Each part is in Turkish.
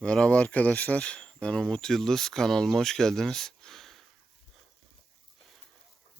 Merhaba arkadaşlar. Ben Umut Yıldız. Kanalıma hoş geldiniz.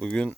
Bugün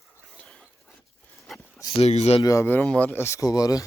size güzel bir haberim var. Escobar'ı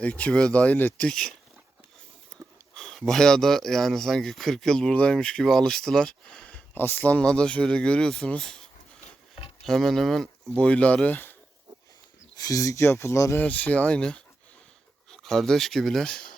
ekibe dahil ettik. Bayağı da yani sanki 40 yıl buradaymış gibi alıştılar. Aslan'la da şöyle görüyorsunuz. Hemen hemen boyları, fizik yapıları her şey aynı. Kardeş gibiler.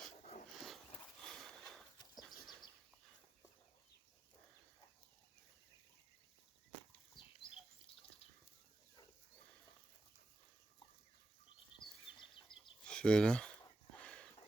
Şöyle.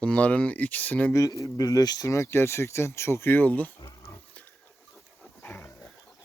Bunların ikisini bir, birleştirmek gerçekten çok iyi oldu.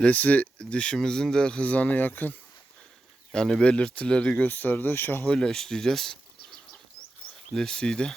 Lesi dişimizin de hızanı yakın. Yani belirtileri gösterdi. Şahoyla işleyeceğiz. Lesi'yi de.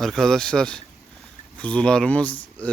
Arkadaşlar kuzularımız e,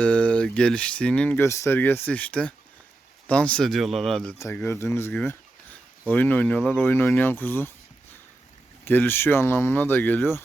geliştiğinin göstergesi işte. Dans ediyorlar adeta gördüğünüz gibi. Oyun oynuyorlar. Oyun oynayan kuzu gelişiyor anlamına da geliyor.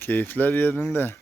Keyifler yerinde.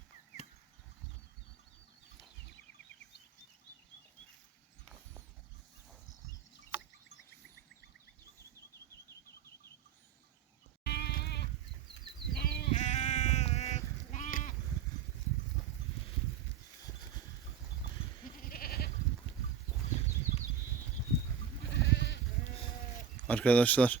Arkadaşlar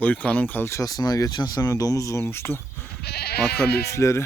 Boykan'ın kalçasına geçen sene domuz vurmuştu. Arka lifleri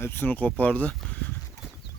hepsini kopardı.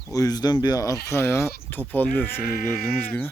O yüzden bir arka ayağı topallıyor şöyle gördüğünüz gibi.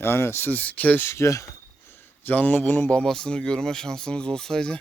Yani siz keşke canlı bunun babasını görme şansınız olsaydı.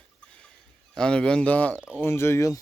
Yani ben daha onca yıl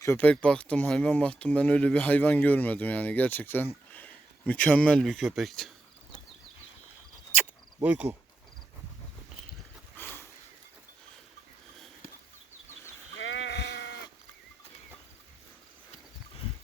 köpek baktım, hayvan baktım. Ben öyle bir hayvan görmedim yani. Gerçekten mükemmel bir köpekti. Boyko.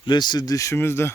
Lesi dişimiz de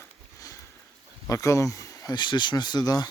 bakalım eşleşmesi daha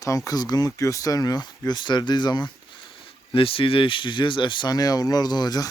tam kızgınlık göstermiyor. Gösterdiği zaman Lesi'yi de eşleyeceğiz. Efsane yavrular doğacak.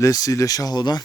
Lesi ile Şaho'dan.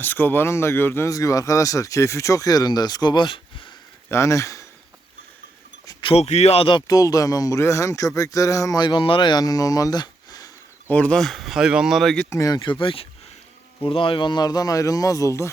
Escobar'ın da gördüğünüz gibi arkadaşlar keyfi çok yerinde. Escobar yani çok iyi adapte oldu hemen buraya. Hem köpeklere hem hayvanlara yani normalde orada hayvanlara gitmeyen köpek burada hayvanlardan ayrılmaz oldu.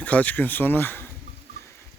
Birkaç gün sonra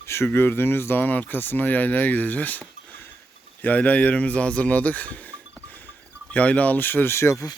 şu gördüğünüz dağın arkasına yaylaya gideceğiz. Yayla yerimizi hazırladık. Yayla alışverişi yapıp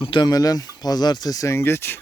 muhtemelen pazartesi en geç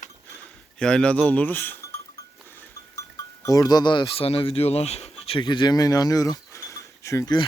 yaylada oluruz. Orada da efsane videolar çekeceğime inanıyorum. Çünkü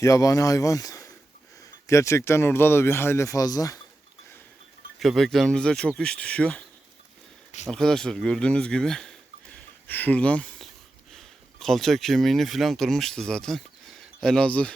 yabani hayvan gerçekten orada da bir hayli fazla. Köpeklerimize çok iş düşüyor. Arkadaşlar gördüğünüz gibi şuradan kalça kemiğini falan kırmıştı zaten. Elazığ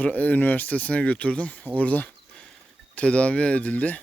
Üniversitesi'ne götürdüm. Orada tedavi edildi.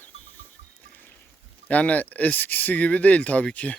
Yani eskisi gibi değil tabii ki.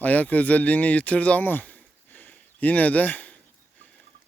Ayak özelliğini yitirdi ama yine de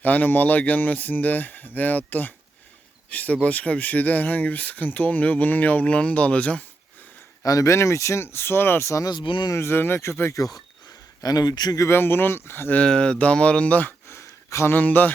yani mala gelmesinde veyahut da işte başka bir şeyde herhangi bir sıkıntı olmuyor. Bunun yavrularını da alacağım. Yani benim için sorarsanız bunun üzerine köpek yok. Yani çünkü ben bunun e, damarında, kanında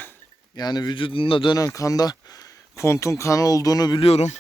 yani vücudunda dönen kanda kontun kanı olduğunu biliyorum.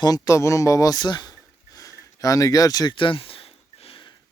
Kont da bunun babası. Yani gerçekten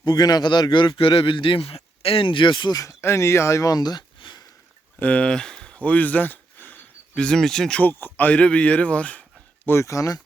bugüne kadar görüp görebildiğim en cesur, en iyi hayvandı. E, o yüzden bizim için çok ayrı bir yeri var Boyka'nın.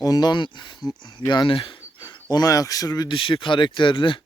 Ondan yani ona yakışır bir dişi karakterli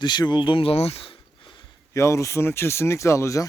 dişi bulduğum zaman yavrusunu kesinlikle alacağım.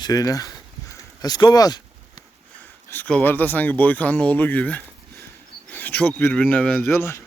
Şöyle. Escobar. Escobar da sanki Boykan'ın oğlu gibi. Çok birbirine benziyorlar.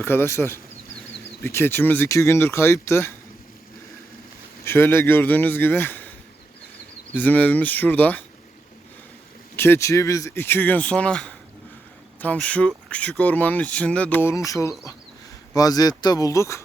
Arkadaşlar bir keçimiz iki gündür kayıptı. Şöyle gördüğünüz gibi bizim evimiz şurada. Keçiyi biz iki gün sonra tam şu küçük ormanın içinde doğurmuş vaziyette bulduk.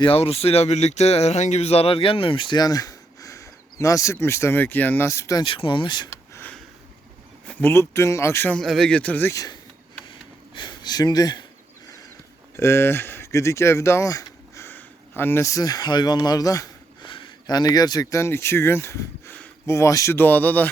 Yavrusuyla birlikte herhangi bir zarar gelmemişti. Yani nasipmiş demek ki yani nasipten çıkmamış. Bulup dün akşam eve getirdik. Şimdi ee, Gıdik evde ama annesi hayvanlarda. Yani gerçekten iki gün bu vahşi doğada da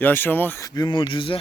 yaşamak bir mucize.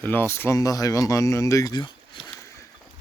Şöyle aslan da hayvanların önünde gidiyor.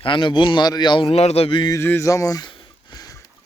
Yani bunlar yavrular da büyüdüğü zaman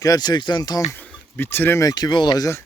gerçekten tam bitirim ekibi olacak.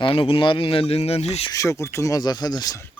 Yani bunların elinden hiçbir şey kurtulmaz arkadaşlar.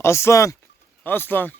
Aslan. Aslan.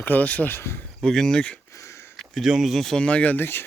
Arkadaşlar bugünlük videomuzun sonuna geldik.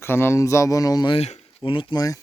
Kanalımıza abone olmayı unutmayın.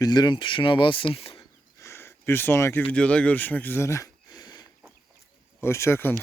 Bildirim tuşuna basın. Bir sonraki videoda görüşmek üzere. Hoşçakalın.